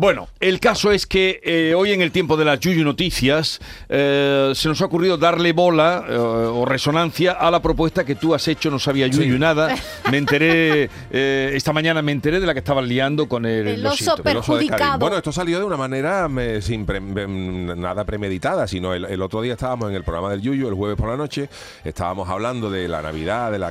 Bueno, el caso es que eh, hoy en el tiempo de las Yuyu Noticias eh, se nos ha ocurrido darle bola eh, o resonancia a la propuesta que tú has hecho, no sabía Yuyu nada. Me enteré, eh, esta mañana me enteré de la que estaban liando con el, El oso osito. per- El oso de Cádiz. Perjudicado. Bueno, esto salió de una manera me- sin pre- nada premeditada, sino el, el otro día estábamos en el programa del Yuyu, el jueves por la noche, estábamos hablando de la Navidad, de la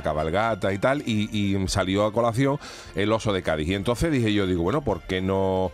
cabalgata y tal, y, y salió a colación el oso de Cádiz. Y entonces dije yo, digo, bueno, ¿por qué no...?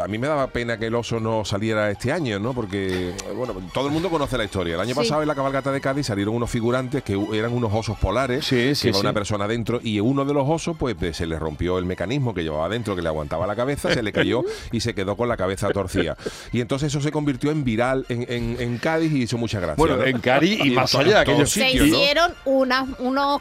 A mí me daba pena que el oso no saliera este año, ¿no? Porque, bueno, todo el mundo conoce la historia. El año Sí. pasado en la cabalgata de Cádiz salieron unos figurantes que eran unos osos polares, Sí, sí, que iba sí. una persona dentro, y uno de los osos, pues se le rompió el mecanismo que llevaba dentro, que le aguantaba la cabeza, se le cayó y se quedó con la cabeza torcida. Y entonces eso se convirtió en viral en, en- en Cádiz y hizo mucha gracia. Bueno, ¿no? en Cádiz y más allá, todos aquellos Se sitios, ¿no? hicieron unas- unos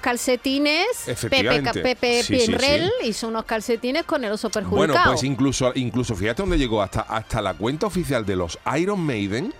calcetines. Pepe, Efectivamente. Pepe Sí, sí, Pinrel sí. hizo unos calcetines con el oso perjudicado. Bueno, pues incluso, incluso fíjate dónde llegó, hasta, hasta la cuenta oficial de los Iron Maiden.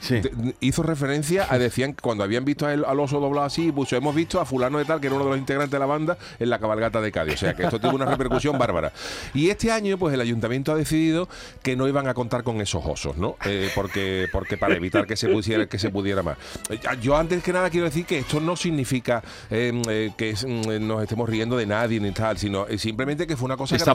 Sí. de- hizo referencia a decían que cuando habían visto al, al oso doblado así, pues hemos visto a fulano de tal, que era uno de los integrantes de la banda, en la cabalgata de Cádiz. O sea que esto tuvo una repercusión bárbara. Y este año, pues el ayuntamiento ha decidido que no iban a contar con esos osos, ¿no? Eh, porque, porque para evitar que se pusiera, que se pudiera más. Eh, Yo antes que nada quiero decir que esto no significa eh, eh, que es, mm, nos estemos riendo de nadie ni tal, sino simplemente que fue una cosa Está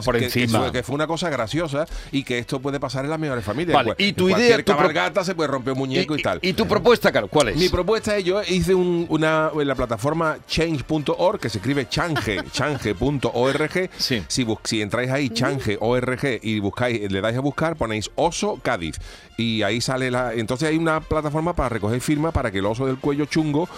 por que- que encima. fue- que fue una cosa graciosa y que esto puede pasar en las mejores familias. Vale, En y tu en idea, cualquier tu cabalgata se puede romper un muñeco y, tal. ¿Y tu propuesta, Carlos, cuál es? Mi propuesta es, yo hice un- una en la plataforma change.org, que se escribe change, change.org. Sí. Si, bus- si entráis ahí, change.org, y buscáis, le dais a buscar, ponéis oso Cádiz. Y ahí sale la. Entonces hay una plataforma para recoger firmas para que el oso del cuello chungo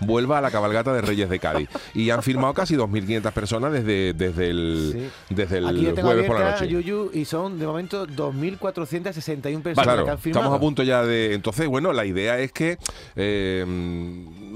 vuelva a la cabalgata de Reyes de Cádiz. Y han firmado casi 2.500 personas desde, desde el, desde el Aquí ya tengo jueves por la noche. Yuyu y son de momento 2.461 personas Claro, que han firmado. estamos a punto ya de. Entonces, bueno, la idea es que eh,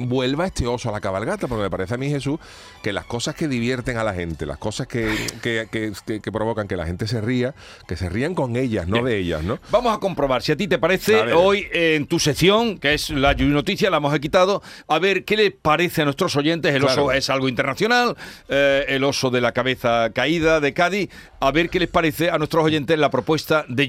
vuelva este oso a la cabalgata, porque me parece a mí, Jesús, que las cosas que divierten a la gente, las cosas que, que, que- que- que provocan que la gente se ría, que se rían con ellas, no Bien. de ellas, ¿no? Vamos a comprobar si a ti te parece hoy eh, en tu sección, que es la Yuyu Noticia, la hemos quitado, a ver qué le parece a nuestros oyentes. El Claro. oso es algo internacional, eh, el oso de la cabeza caída de Cádiz, a ver qué les parece a nuestros oyentes la propuesta de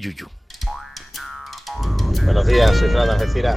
Yuyu. Buenos días, soy Fran Algeciras.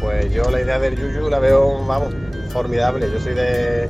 Pues yo la idea del Yuyu la veo, vamos, formidable. Yo soy de.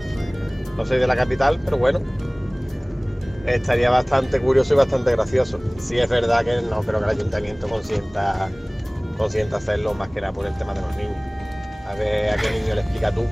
No soy de la capital, pero bueno. Estaría bastante curioso y bastante gracioso. Sí es verdad que no creo que el ayuntamiento consienta, consienta hacerlo más que nada por el tema de los niños. A ver a qué niño le explica tú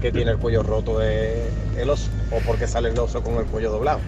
que tiene el cuello roto el oso o por qué sale el oso con el cuello doblado.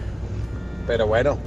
Pero bueno,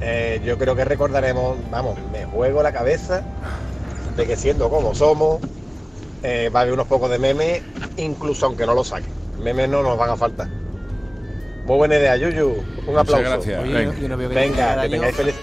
eh, yo creo que recordaremos, vamos, me juego la cabeza de que siendo como somos, eh, va a haber unos pocos de memes, incluso aunque no lo saquen. Memes no nos van a faltar. Muy buena idea, Yuyu. Un aplauso. gracias. Oye, Venga. yo, no veo que Venga, que tengáis feliz.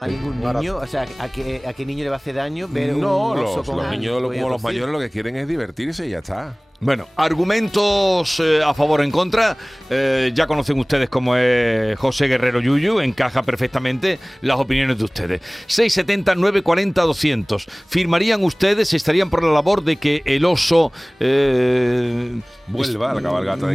a ningún niño. O sea, ¿a qué, ¿a qué niño le va a hacer daño ver No, un oso los, con los niños, como los mayores, lo que quieren es divertirse y ya está. Bueno, argumentos eh, a favor o en contra. Eh, ya conocen ustedes cómo es José Guerrero Yuyu, encaja perfectamente las opiniones de ustedes. 670 940 200. ¿Firmarían ustedes, estarían por la labor de que el oso eh, Vuelva a la cabalgata de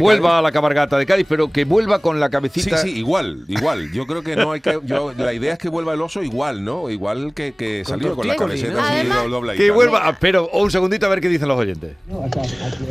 vuelva Cádiz. a la cabalgata de Cádiz, pero que vuelva con la Sí, cabecita? sí, igual, igual. Yo creo que no hay que. Yo, la idea es que vuelva el oso igual, ¿no? Igual que, que salió con la tortícolis, camiseta ¿no? Que ¿no? vuelva, pero un segundito a ver qué dicen los oyentes.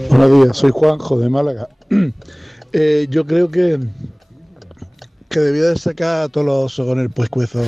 Buenos días, soy Juanjo de Málaga. Eh, yo creo que que debía de sacar a todos los osos con el pescuezo.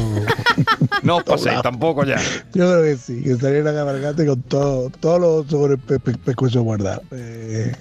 No os paséis, tampoco ya. Yo creo que sí, que estaría en la cabalgata con todo, todos los osos con el pe- pe- pescuezo guardado, eh,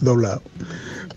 doblado.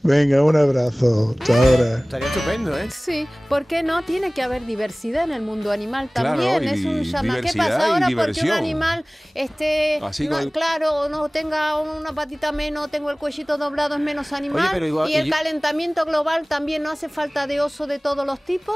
Venga, un abrazo. Hasta ahora. Estaría estupendo, ¿eh? Sí, ¿por qué no? Tiene que haber diversidad en el mundo animal Claro, también. y es un llama. ¿Qué diversidad pasa y ahora porque un animal esté, Así no, el- claro, no tenga una patita menos, tengo el cuellito doblado, es menos animal? igual- y el y- calentamiento global también no hace falta de oso de todos los tipos.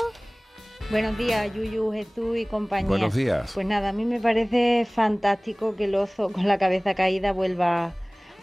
Buenos días, Yuyu, Jesús y compañía. Buenos días. Pues nada, a mí me parece fantástico que el oso con la cabeza caída vuelva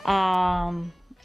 a,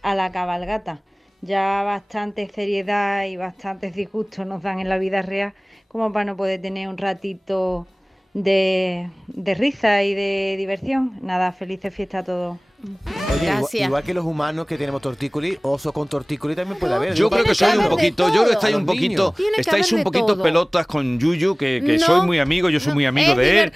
a la cabalgata. Ya bastante seriedad y bastantes disgustos nos dan en la vida real como para no poder tener un ratito de, de risa y de diversión. Nada, felices fiestas a todos. Oye, igual, Gracias. igual que los humanos que tenemos tortícolis, oso con tortícolis también puede haber. Yo creo que que soy un poquito, yo creo que estáis un poquito, estáis un poquito todo. pelotas con Yuyu, que, que No. soy muy amigo, yo soy No, muy amigo es de él,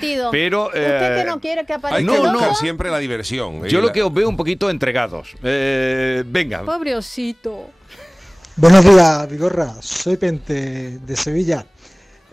pero Usted que eh, no quiere que Hay aparezca No, que no. siempre la diversión. yo Eh, lo que os veo un poquito entregados. Eh, venga, Pobre osito. Buenos días, Vigorra. Soy Pente de Sevilla.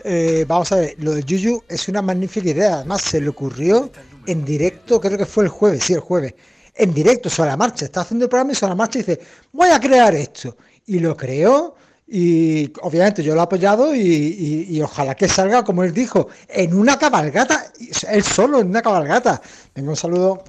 Eh, vamos a ver, lo de Yuyu es una magnífica idea. Además, se le ocurrió en directo, creo que fue el jueves, sí, el jueves. En directo, sobre la marcha. Está haciendo el programa y sobre la marcha dice, voy a crear esto. Y lo creó y obviamente yo lo he apoyado y, y- y ojalá que salga, como él dijo, en una cabalgata. Él solo, en una cabalgata. Venga, un saludo.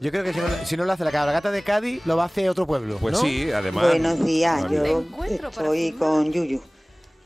Yo creo que si no, si no lo hace la cabalgata de Cádiz, lo va a hacer otro pueblo. Pues ¿no? sí, además. Buenos días, yo estoy con Yuyu.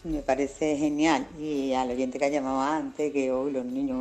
Me parece genial. Y al oyente que ha llamado antes, que hoy los niños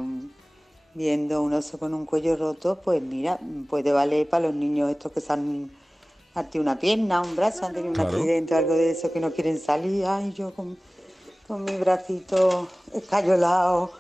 viendo un oso con un cuello roto, pues mira, puede valer para los niños estos que se han partido una pierna, un brazo, han tenido un Claro. accidente o algo de eso que no quieren salir. Ay, yo con, con mi bracito escayolado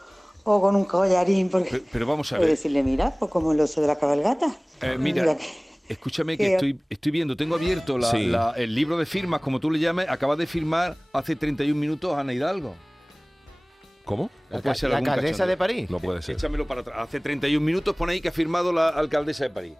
o con un collarín, porque Pero, pero vamos a ver. decirle, mira, pues como el oso de la cabalgata. Eh, mira, Mira que- escúchame que que- estoy, estoy viendo, tengo abierto la- Sí. la- el libro de firmas, como tú le llames, acaba de firmar hace 31 minutos Ana Hidalgo. ¿Cómo? ¿O La, puede ser la alcaldesa cachondeo? de París. No puede ser. Échamelo para atrás. Hace 31 minutos pone ahí que ha firmado la alcaldesa de París.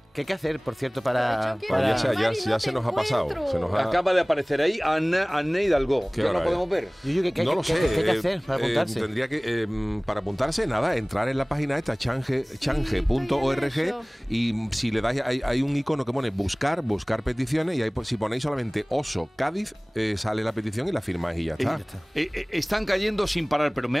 ¿Qué hay que hacer, por cierto, para... Yo ya, se- ya- Mari, ya no se nos ha pasado. Se nos ha- Acaba de aparecer ahí Ana, Ana Hidalgo. ¿Qué ¿Ya hora lo es? podemos ver? Yuyu, ¿qué, qué- no lo qué- sé. qué hay que eh, hacer para eh, apuntarse? tendría que, eh, para apuntarse, nada, entrar en la página esta, change, change.org, eso. y si le dais, hay, hay un icono que pone buscar, buscar peticiones, y ahí, pues, si ponéis solamente oso Cádiz, eh, sale la petición y la firmáis y ya está. Eh, eh, están cayendo sin parar, pero me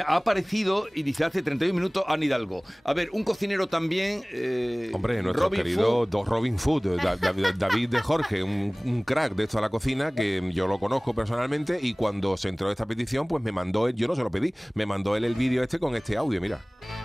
ha aparecido y dice hace 31 minutos Ana Hidalgo. A ver, un cocinero también. eh, Hombre, nuestro Robin querido Food. Do- Robin Food, eh, Da- David de Jorge, un, crack de esto de la cocina, que yo lo conozco personalmente, y cuando se entró esta petición, pues me mandó él, yo no se lo pedí, me mandó él el vídeo este con este audio, mira.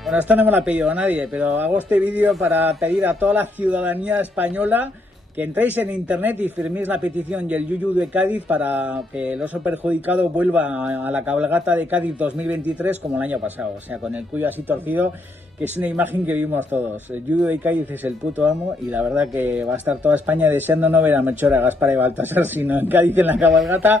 Bueno, esto no me lo ha pedido nadie, pero hago este vídeo para pedir a toda la ciudadanía española que entréis en internet y firméis la petición y el Yuyu de Cádiz para que el oso perjudicado vuelva a la cabalgata de Cádiz 2023 como el año pasado, o sea, con el cuello así torcido, que es una imagen que vimos todos. El Yuyu de Cádiz es el puto amo y la verdad que va a estar toda España deseando no ver a Melchor, a Gaspar y Baltasar, sino en Cádiz en la cabalgata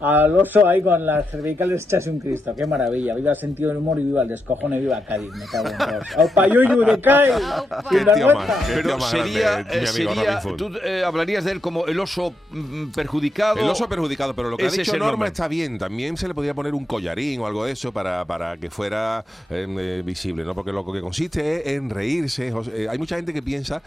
al oso ahí con las cervicales hechas un Cristo. ¡Qué maravilla! Viva el sentido del humor y viva el descojone, viva Cádiz, me cago en todos. ¡Aupa Yuyu de Cádiz! Aupa. Qué tío Sinvergüenza. más, qué tío Pero más sería, grande, eh, amigo sería- tú eh, hablarías de él como el oso mm, perjudicado. El oso perjudicado, pero lo que ha Ese es dicho el Norma nombre. está bien. También se le podía poner un collarín o algo de eso para, para que fuera eh, eh, visible, ¿no? Porque lo que consiste es en reírse. José- eh, hay mucha gente que piensa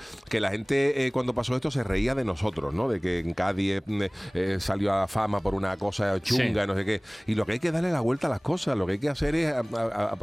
que la gente eh, cuando pasó esto se reía de nosotros, ¿no? De que en Cádiz eh, eh, salió a fama por una cosa chunga, Sí. no sé qué. Y lo que hay que darle la vuelta a las cosas, lo que hay que hacer es a- a- a-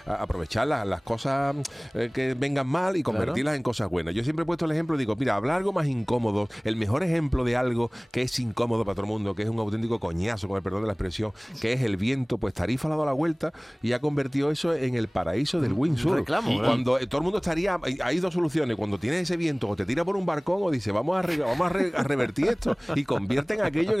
a- a- aprovechar las, las cosas eh, que vengan mal y convertirlas en cosas buenas. Yo siempre he puesto el ejemplo, digo, mira, hablar algo más incómodo, el mejor ejemplo de algo que es incómodo para todo el mundo, que es un auténtico coñazo, con el perdón de la expresión, que es el viento, pues Tarifa le ha dado la vuelta y ha convertido eso en el paraíso del windsurf. reclamo, cuando eh, todo el mundo estaría, hay, hay dos soluciones, cuando tienes ese viento o te tira por un barcón o dice, vamos a, re- vamos a, re- a revertir esto y convierten aquello en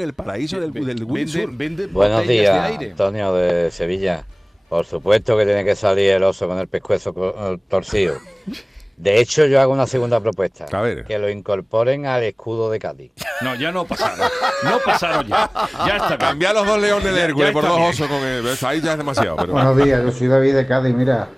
el paraíso del, del Vende, windsurf. vende Buenos de días, aire. Antonio de Sevilla. Por supuesto que tiene que salir el oso con el pescuezo eh, torcido. De hecho, yo hago una segunda propuesta. A ver. Que lo incorporen al escudo de Cádiz. No, ya no pasaron. No pasaron ya. Ya está. Cambiar los dos leones de Hércules por dos osos con el, ahí ya es demasiado. Pero, Buenos días, yo soy David de Cádiz. Mira,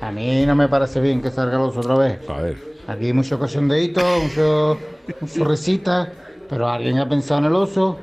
a mí no me parece bien que salga el oso otra vez. a ver. Aquí hay mucho cachondeíto, mucho, mucho risita, pero alguien ha pensado en el oso.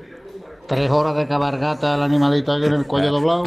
Tres horas de cabargata el animalito en el cuello doblado.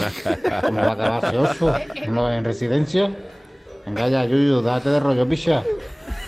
¿Cómo va a acabar oso? ¿No en residencia? Venga ya, Yuyu, date de rollo, picha.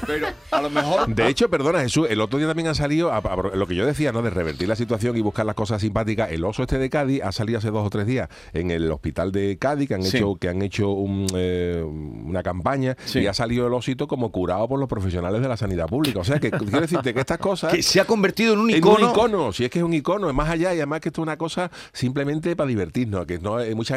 Pero a lo mejor. De hecho, perdona Jesús, el otro día también ha salido, a- a- lo que yo decía, ¿no? De revertir la situación y buscar las cosas simpáticas. El oso este de Cádiz ha salido hace dos o tres días en el hospital de Cádiz, que han Sí. hecho, que han hecho un, eh, una campaña Sí. y ha salido el osito como curado por los profesionales de la sanidad pública. O sea, que quiero decirte que estas cosas. Que se ha convertido en un En icono. un icono, si es que es un icono, es más allá y además que esto es una cosa simplemente para divertirnos, que no eh, mucha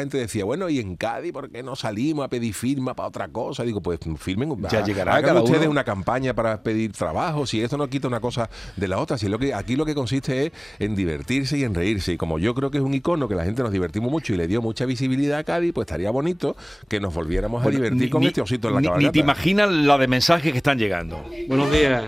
gente decía, bueno, y en Cádiz, ¿por qué no salimos a pedir firma para otra cosa? Digo, pues firmen, Ya llegará hagan ustedes uno. una campaña para pedir trabajo, si esto no quita una cosa de la otra, si lo que aquí lo que consiste es en divertirse y en reírse. Y como yo creo que es un icono que la gente nos divertimos mucho y le dio mucha visibilidad a Cádiz, pues estaría bonito que nos volviéramos a divertir ni- con ni- este osito en la ni, cabalgata. ni te imaginas la de mensajes que están llegando. Buenos días.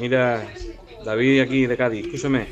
Mira, David aquí de Cádiz, escúchame.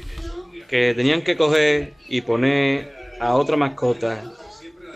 Que tenían que coger y poner a otra mascota,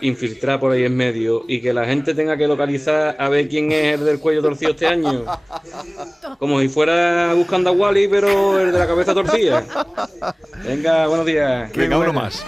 infiltrar por ahí en medio y que la gente tenga que localizar a ver quién es el del cuello torcido este año. Como si fuera buscando a Wally, pero el de la cabeza torcida. Venga, buenos días. Venga, uno más.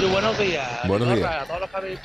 Muy buenos días. Buenos días. A todos los que habéis.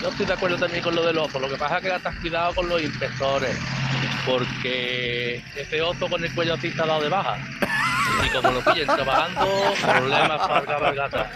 Yo estoy de acuerdo también con lo del oso. Lo que pasa es que gastas cuidado con los inspectores. Porque ese oso con el cuello así está dado de baja. Y como lo pillen trabajando, problemas para la cabalgata.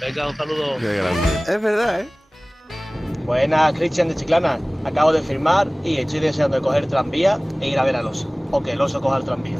Venga, un saludo. Es verdad, ¿eh? Buenas, Cristian de Chiclana. Acabo de firmar y estoy deseando de coger tranvía e ir a ver al oso. O que el oso coja el tranvía.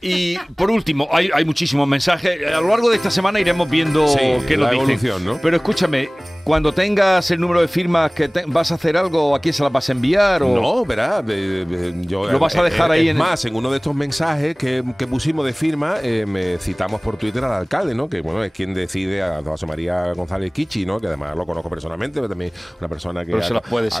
Y por último, hay, hay muchísimos mensajes. A lo largo de esta semana iremos viendo Sí, qué la nos dicen. ¿no? Pero escúchame, cuando tengas el número de firmas, que te- ¿vas a hacer algo? ¿A quién se las vas a enviar? O... No, verá, eh, eh, yo, Lo vas a eh, dejar eh, ahí es en- más, en uno de estos mensajes que, que pusimos de firma, eh, me citamos por Twitter al alcalde, ¿no? Que bueno, es quien decide a José María González Kichi, ¿no? Que además lo conozco personalmente, pero también una persona que Pero se las puedes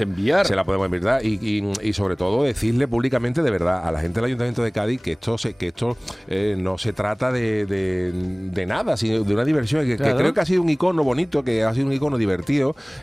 ha- enviar. Se la podemos enviar y, y, y sobre todo decirle públicamente de verdad a la gente del Ayuntamiento de Cádiz que esto se, que esto eh, no se trata de, de- de nada, sino de una diversión, que, creo que ha sido un icono bonito, que ha sido un icono divertido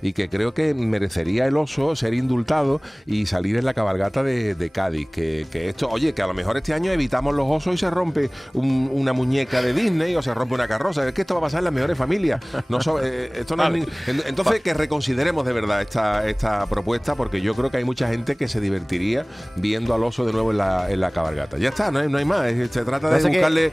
y que creo que merecería el oso ser indultado y salir en la cabalgata de, de Cádiz. Que, que esto, oye, que a lo mejor este año evitamos los osos y se rompe un- una muñeca de Disney o se rompe una carroza. Es que esto va a pasar en las mejores familias. No so- eh, esto no es Vale. ni- en- entonces, que reconsideremos de verdad esta, esta propuesta, porque yo creo que hay mucha gente que se divertiría viendo al oso de nuevo en la, en la cabalgata. Ya está, no hay, no hay más. Se trata de que- buscarle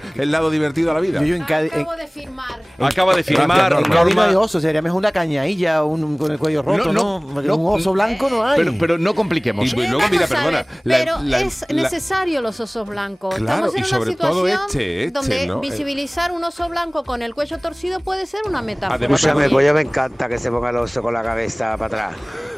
el lado divertido a la vida. Yo, yo en Cádiz, en, Acabo de firmar. Acaba de Gracias, firmar. Norma. hay Norma. oso, sería mejor una cañailla un, un- con el cuello roto, No, ¿no? no, un oso blanco no hay. Pero, pero no compliquemos. Y mira, perdona. la- pero la- es la- necesario los osos blancos. Claro, Estamos en y una sobre todo situación este, este, donde ¿no? visibilizar un oso blanco con el cuello torcido puede ser una metáfora. Además, Escúchame, pues ya me encanta que se ponga el oso con la cabeza para atrás.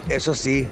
Eso sí,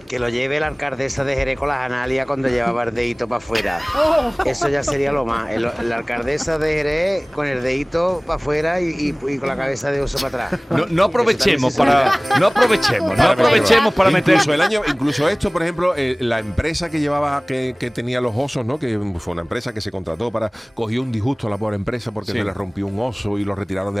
que lo lleve la alcaldesa de Jerez con las analias cuando llevaba el dedito para afuera. Eso ya sería lo más. El- la alcaldesa de Jerez con el dedito para afuera y, y- y con la cabeza de oso para atrás. No, no aprovechemos para. No aprovechemos, no aprovechemos para meter. incluso el año incluso esto por ejemplo eh, la empresa que llevaba que, que tenía los osos no que fue una empresa que se contrató para cogió un disgusto a la pobre empresa porque Sí. se le rompió un oso y lo retiraron de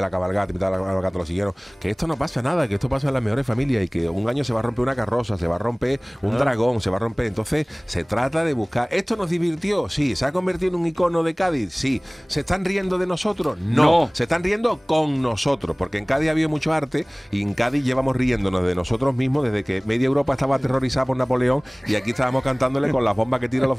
la cabalgata y de la cabalgata lo siguieron que esto no pasa nada que esto pasa en las mejores familias y que un año se va a romper una carroza se va a romper un Ah. dragón se va a romper entonces se trata de buscar esto nos divirtió sí se ha convertido en un icono de Cádiz sí se están riendo de nosotros no, No. se están riendo con nosotros, porque en Cádiz había mucho arte y en Cádiz llevamos riéndonos de nosotros mismos desde que media Europa estaba aterrorizada por Napoleón y aquí estábamos cantándole con las bombas que tiran los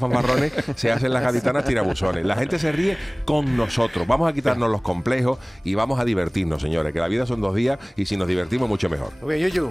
fanfarrones, se hacen las gaditanas tirabuzones. La gente se ríe con nosotros. Vamos a quitarnos los complejos y vamos a divertirnos, señores, que la vida son dos días y si nos divertimos mucho mejor.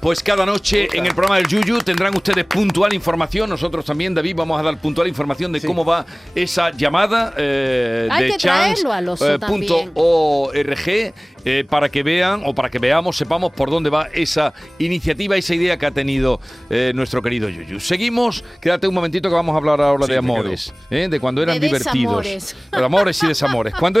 Pues cada noche en el programa del Yuyu tendrán ustedes puntual información. Nosotros también, David, vamos a dar puntual información de cómo va esa llamada eh, Hay de que chance, eh, punto org eh, para que vean o para que veamos, sepamos por dónde va esa iniciativa, esa idea que ha tenido eh, nuestro querido Yuyu. Seguimos, quédate un momentito que vamos a hablar ahora Sí, de amores, ¿eh? de cuando eran De divertidos. desamores. De amores y desamores. Cuando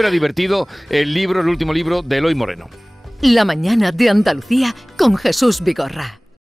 era divertido el libro, el último libro de Eloy Moreno. La mañana de Andalucía con Jesús Vigorra.